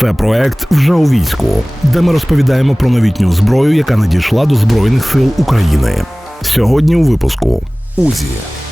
Це проект вже у війську, де ми розповідаємо про новітню зброю, яка надійшла до Збройних сил України. Сьогодні у випуску УЗІ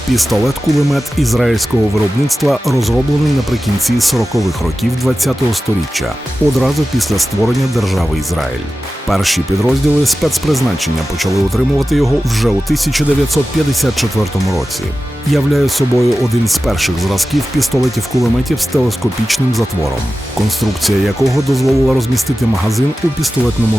пістолет-кулемет ізраїльського виробництва, розроблений наприкінці 40-х років ХХ століття, одразу після створення держави Ізраїль. Перші підрозділи спецпризначення почали отримувати його вже у 1954 році. Являє собою один з перших зразків пістолетів-кулеметів з телескопічним затвором, конструкція якого дозволила розмістити магазин у пістолетному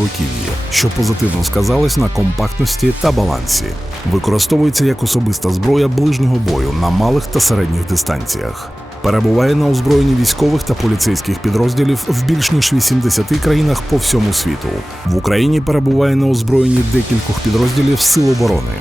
руків'ї, що позитивно сказалось на компактності та балансі. Використовується як особиста зброя ближнього бою на малих та середніх дистанціях. Перебуває на озброєнні військових та поліцейських підрозділів в більш ніж 80 країнах по всьому світу. В Україні перебуває на озброєнні декількох підрозділів Сил оборони.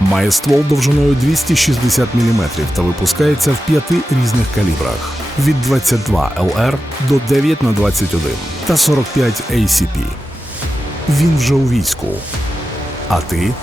Має ствол довжиною 260 мм та випускається в п'яти різних калібрах від 22 LR до 9 на 21 та 45 ACP. Він вже у війську. А ти?